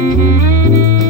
Música